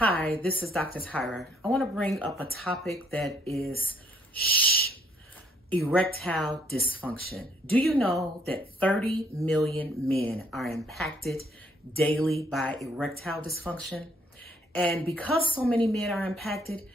Hi, this is Dr. Tyra. I want to bring up a topic that is shh, erectile dysfunction. Do you know that 30 million men are impacted daily by erectile dysfunction? And because so many men are impacted,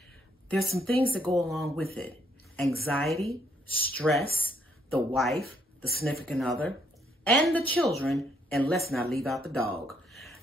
there's some things that go along with it. Anxiety, stress, the wife, the significant other, and the children, and let's not leave out the dog.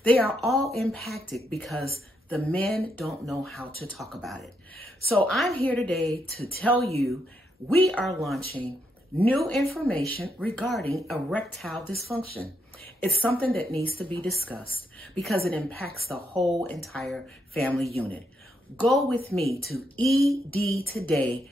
They are all impacted because the men don't know how to talk about it. So I'm here today to tell you we are launching new information regarding erectile dysfunction. It's something that needs to be discussed because it impacts the whole entire family unit. Go with me to edtoday.me.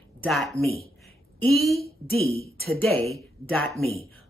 edtoday.me.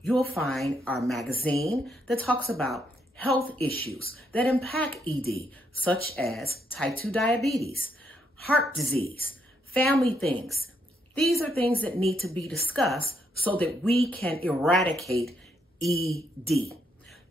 You'll find our magazine that talks about health issues that impact ED, such as type 2 diabetes, heart disease, family things. These are things that need to be discussed so that we can eradicate ED.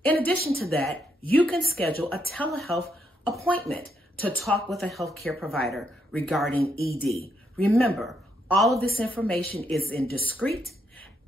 In addition to that, you can schedule a telehealth appointment to talk with a healthcare provider regarding ED. Remember, all of this information is in discreet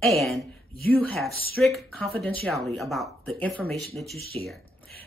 and you have strict confidentiality about the information that you share.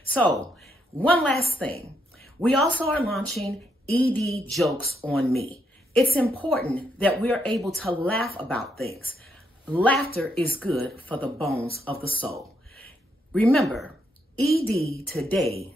So one last thing, we also are launching ED Jokes on Me. It's important that we are able to laugh about things. Laughter is good for the bones of the soul. Remember, edtoday.me.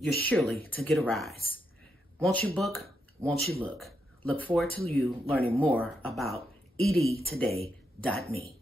You're surely to get a rise. Won't you book? Won't you look? Look forward to you learning more about edtoday.me that me.